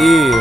Yeah.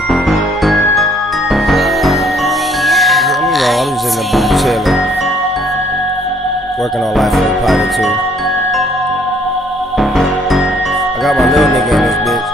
I'm, you know, I'm just in the booth chilling. Working on life for party too. I got my little nigga in this bitch.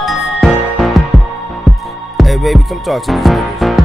Hey baby, come talk to these niggas.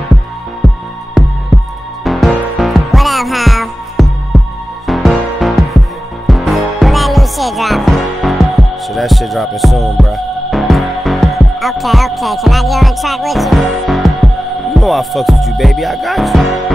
Shit, dropping? So that shit dropping soon, bruh. Okay, okay. Can I get on track with you? You know I fucks with you, baby. I got you.